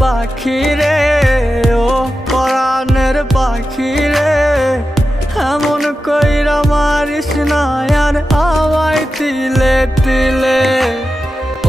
পাখি রে, ও পরাণের পাখি রে। এমন কইরা মারিস না, আর তিলে তিলে।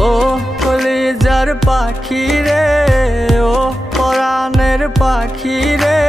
ও কলিজার পাখি রে, ও পরাণের পাখি রে।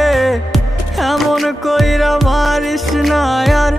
এমন কইরা মারিস না, আর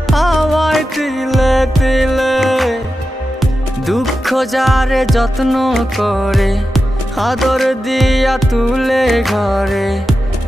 তিলে তিলে। দুঃখ যারে যত্ন করে আদর দিয়া তুলে ঘরে,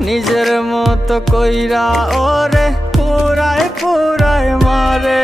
নিজের মতো কইরা ওরে, পুরায় পুরায় মারে।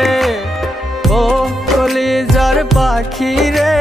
ও কলিজার পাখি রে,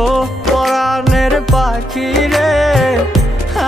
ও পরাণের পাখি রে,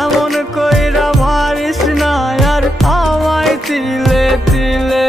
এমন কইরা মারিস না আর আমায় তিলে তিলে।